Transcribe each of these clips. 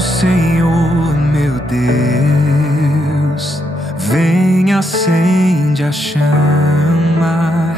Senhor meu Deus, vem acende a chama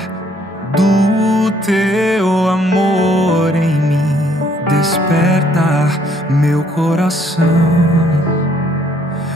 do teu amor em mim, desperta meu coração,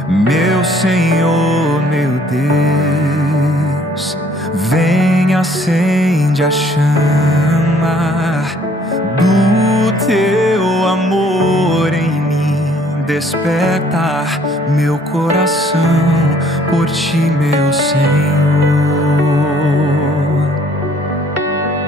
meu Senhor meu Deus, vem acende a chama do teu amor. Desperta meu coração por ti, meu Senhor.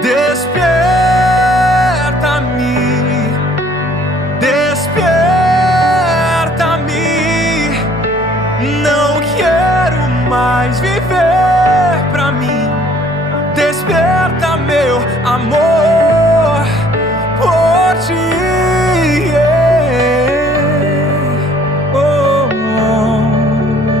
Desperta-me, desperta-me. Não quero mais viver pra mim. Desperta meu amor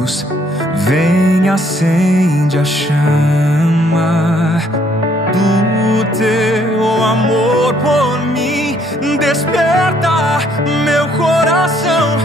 Deus, vem acende a chama do teu amor por mim. Desperta meu coração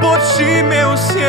por ti, meu Senhor.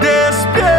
Desperta-me,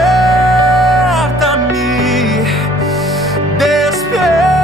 desperta-me.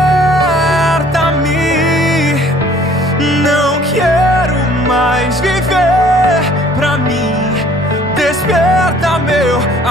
Não quero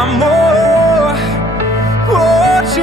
amor por ti.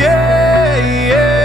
yeah, yeah.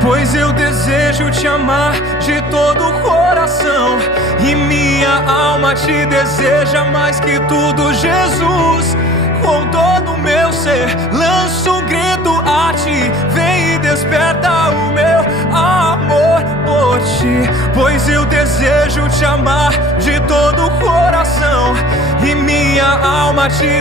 Pois eu desejo te amar de todo o coração. E minha alma te deseja mais que tudo, Jesus. Com todo o meu ser, lanço um grito a ti. Vem e desperta o meu amor por ti. Pois eu desejo te amar de todo o coração. E minha alma te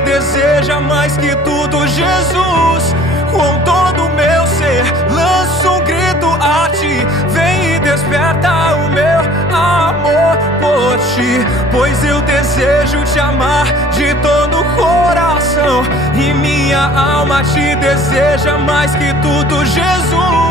deseja mais que tudo, Jesus. Com todo o meu ser, lanço um grito a ti. Vem e desperta o meu amor por ti. Pois eu desejo te amar de todo o coração. E minha alma te deseja mais que tudo, Jesus.